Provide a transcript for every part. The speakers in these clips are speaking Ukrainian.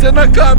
Це на кам.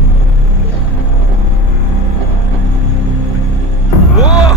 О!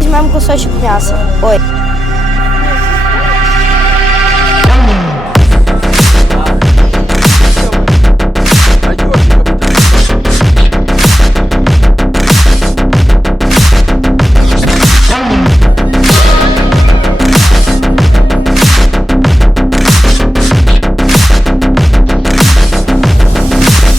Візьмемо кусочок м'яса. Ой. А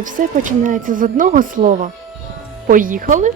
Іноді все починається з одного слова. Поїхали?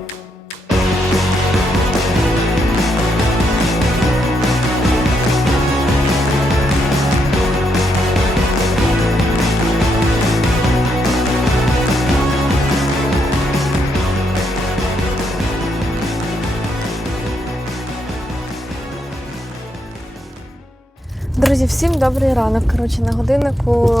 Друзі, всім добрий ранок. Коротше, на годиннику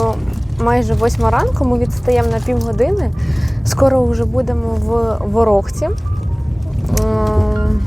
майже восьма ранку. Ми відстаємо на півгодини. Скоро вже будемо в Ворохті. Ем,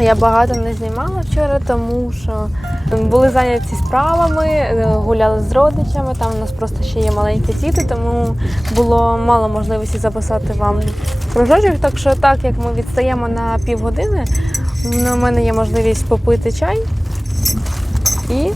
Я багато не знімала вчора, тому що були зайняті справами, гуляли з родичами. Там у нас просто ще є маленькі діти, тому було мало можливості записати вам кружочок. Так що, так як ми відстаємо на півгодини, у мене є можливість попити чай і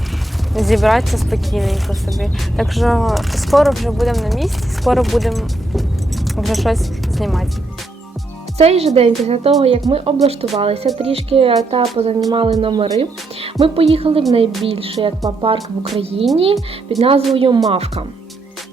зібратися спокійненько собі. Так що скоро вже будемо на місці, скоро будемо вже щось знімати. Цей же день, після того, як ми облаштувалися трішки та позанімали номери, ми поїхали в найбільший аквапарк в Україні під назвою Мавка.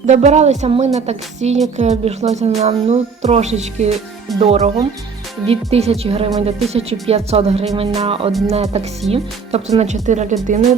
Добиралися ми на таксі, яке обійшлося нам ну трошечки дорого. Від 1000 гривень до 1500 гривень на одне таксі, тобто на 4 людини.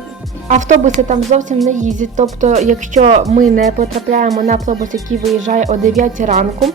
Автобуси там зовсім не їздять. Тобто, якщо ми не потрапляємо на автобус, який виїжджає о 9 ранку,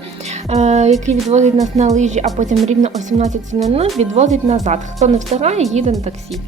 е, який відвозить нас на лижі, а потім рівно о 17.00 відвозить назад. Хто не встигає, їде на таксі.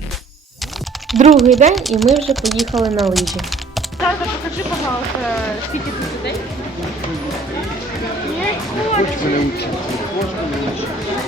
Другий день, і ми вже поїхали на лижі. Саша, покажи, пожалуйста, скільки тут людей.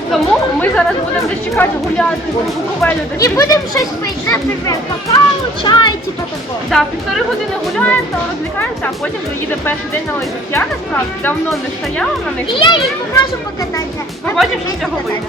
Тому ми зараз будемо десь чекати гуляти по Буковелю. І будемо щось пити, наприклад, какао, чай, типа такого. Так, півтори години гуляємо, там розвлікаємося, а потім доїде перший день на лижах. Я насправді давно не стояла на них. І я їх можу покататися. Побачимо, що з цього вийде.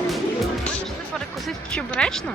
Пішли перекусити чебуречно.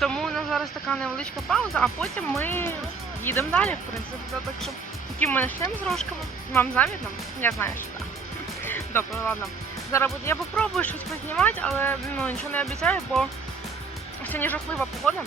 Тому у нас зараз така невеличка пауза, а потім ми їдемо далі, в принципі. Так що в мене шлем з рожками. Вам замітно? Я знаю, що так. Добре, ладно. Зараз буду. Я попробую щось познімати, але ну, нічого не обіцяю, бо сьогодні жахлива погода.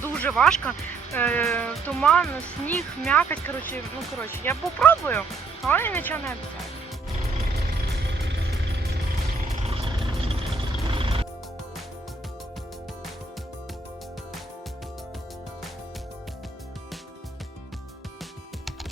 Дуже важко. Е, туман, сніг, м'якоть. Коротше, ну коротше, я попробую, але нічого не обіцяю.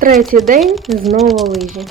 Третій день знову лижі.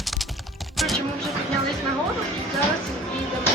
Коротше, ми вже піднялись на гору і зараз їдемо.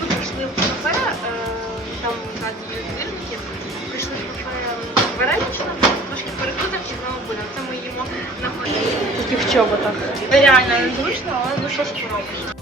Ми прийшли в кафе, е, там ззаді є двірники. Прийшли в кафе Веренична, трошки перекусимо і знову будемо. Це ми їмо на горі. Тільки в чоботах. Реально незручно, але ну що ж поробиш.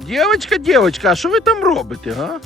Дівочка, дівочка, а що ви там робите, га?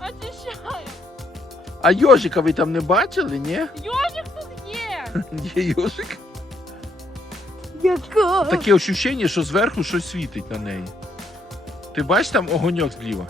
Очищаю. А йожика ви там не бачили, ні? Йожик тут є. Є йожик. Яка? Таке ощущення, що зверху щось світить на неї. Ти бачиш там огоньок зліва?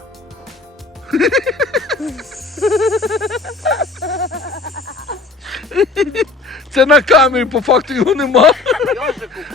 Це на камері, по факту його нема.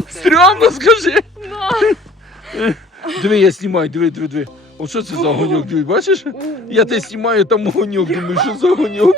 Стрьомно скажи. Диви, я знімаю, диви, диви, диви. О, що це за огоньок? Диви, бачиш? Я тебе знімаю, там огоньок, думаю, що за огоньок?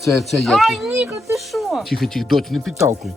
Це, це я. Ай, Ніка, ти що? Тихо, тихо, дочь, не підталкуй.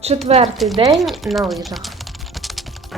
Четвертий день на лижах.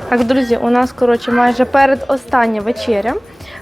Так, друзі, у нас коротше майже перед остання вечеря.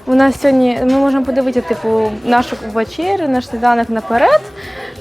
У нас сьогодні ми можемо подивитися типу нашу вечерю, наш сніданок наперед.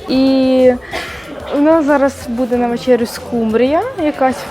І у нас зараз буде на вечерю скумбрія якась.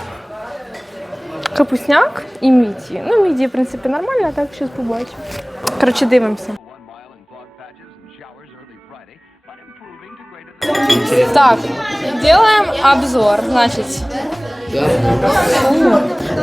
Капусняк і міді. Ну, міді, в принципі, нормально, а так щось побачимо. Коротше, дивимося. Так, делаем обзор. Значить,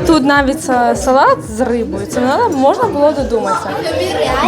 тут навіть салат з рибою. Це можна було додуматися.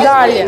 Далі.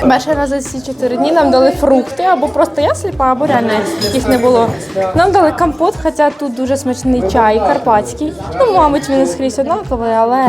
Перший раз за ці чотири дні нам дали фрукти, або просто я сліпа, або реально їх не було. Нам дали компот, хоча тут дуже смачний чай карпатський. Ну, мабуть, він скрізь однаковий, але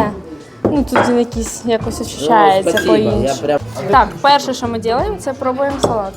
ну, тут він якийсь якось ощущається по-іншому. Так, перше, що ми робимо, це пробуємо салат.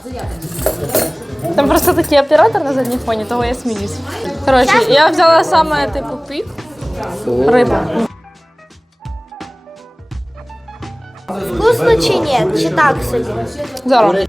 Там просто такий оператор на задній фоні, того я сміюсь. Коротше, я взяла саме типу пік рибу. Вкусно чи ні? Чи так собі? Зараз.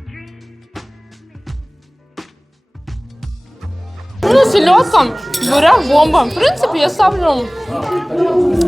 Ну, сільотка, буряк, бомба. В принципі, я ставлю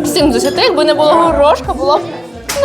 7 з 10, якби не було горошка, було б,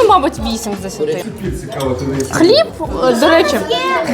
ну, мабуть, 8 з 10. Хліб, е, до речі,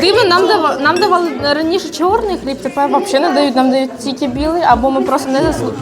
диви, нам давали, нам давали раніше чорний хліб, тепер взагалі не дають, нам дають тільки білий, або ми просто не заслу...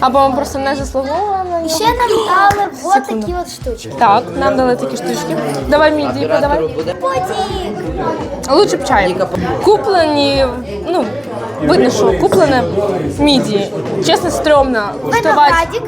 або ми просто не заслуговуємо на нього. Ще нам дали от Секунду. такі от штучки. Так, нам дали такі штучки. Давай мій діпо, давай. Потік. Лучше б чай. Куплені, ну, видно, що куплене мідії. Чесно, стрьомно. Виноградик.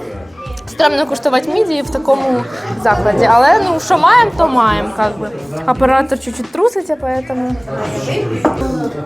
Стрьомно куштувати мідії в такому закладі. Але ну, що маємо, то маємо, как би. Оператор чуть-чуть труситься, поэтому.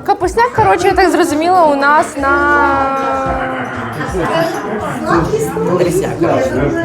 Капусняк, коротше, я так зрозуміла, у нас на.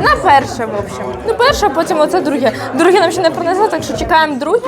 На перше, в общем. Ну, перше, а потім оце друге. Друге нам ще не принесли, так що чекаємо друге.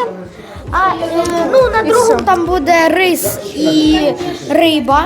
А е, ну на І другому все. там буде рис і риба.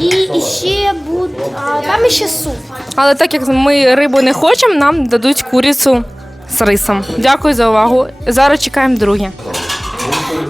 І, ще буде. А там ще суп. Але так як ми рибу не хочемо, нам дадуть курицю з рисом. Дякую за увагу. Зараз чекаємо друге.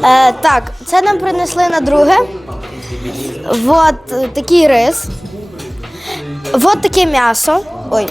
Е, так, це нам принесли на друге. Вот е, такий рис. Вот таке м'ясо. Ой.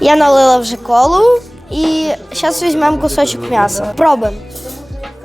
Я налила вже колу. І зараз візьмемо кусочок м'яса. Пробуємо.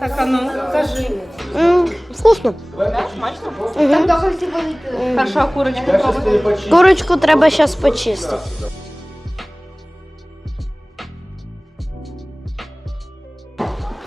Так, а ну, кажи. М, вкусно. Хорошо, курочку пробуй. Курочку треба зараз почистити.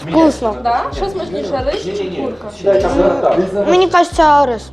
Вкусно. Да? Що смачніше, рис чи курка? Мені кажеться рис.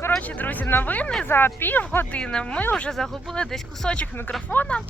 Коротше, друзі, новини за півгодини. Ми вже загубили десь кусочок мікрофона.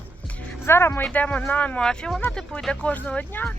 Зараз ми йдемо на мафію. Вона типу йде кожного дня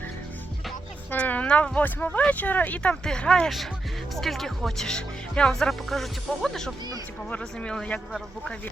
на восьму вечора, і там ти граєш скільки хочеш. Я вам зараз покажу цю погоду, щоб ну, типу, ви розуміли, як зараз в Букові.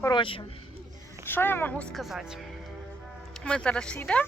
Коротше, що я можу сказати? Ми зараз всі йдемо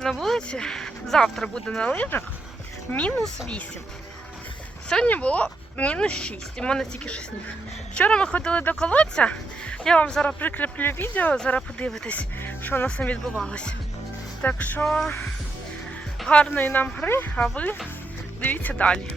на вулиці. Завтра буде на лижах мінус 8. Сьогодні було мінус 6, і в мене тільки що сніг. Вчора ми ходили до колодця. Я вам зараз прикріплю відео, зараз подивитесь, що у нас там відбувалося. Так що гарної нам гри, а ви дивіться далі.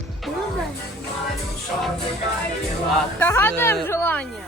Загадуємо желання.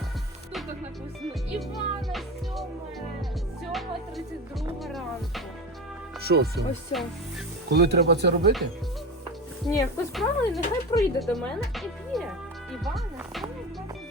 Тут так написано Івана 7, 7.32 ранку. Що все? Ось це. Коли треба це робити? Ні, хтось правильний, нехай прийде до мене і п'є. Івана 7.22.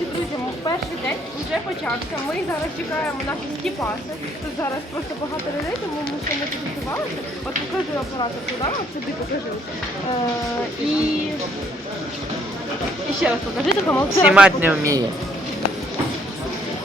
Коротше, друзі, ми перший день вже почався. Ми зараз чекаємо наші скіпаси. Тут зараз просто багато людей, тому ми ще не підготувалися. От покажи оператор туди, от сюди покажи. Е, і... і ще раз покажи, тільки молчи. Снимать не вміє.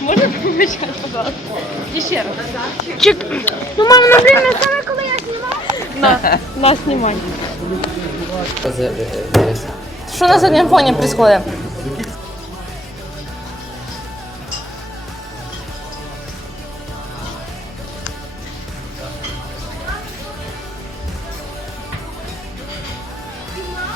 Можна помічати, пожалуйста? І ще раз. Ну, мама, ну блін, не саме коли я знімаю. На, на знімай. Що на задньому фоні происходит?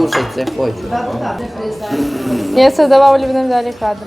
Кушать це хочу. я це добавлю в недалі кадри.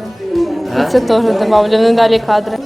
І це теж добавлю в недалі кадри.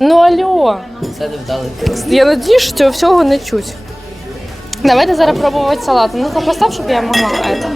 Ну алло. Це не вдали. Я надію, що цього всього не чуть. Давайте зараз пробувати салат. Ну-ка постав, щоб я могла. Это.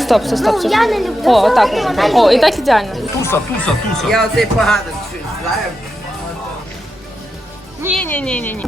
Стоп, стоп, стоп. Ну, стоп. я не люблю. О, отак. О, і так ідеально. Туса, туса, туса. Я оцей поганий знаю. Ні, ні, ні, ні, ні.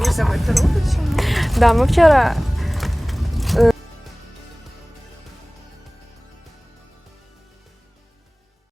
Да, ми вчора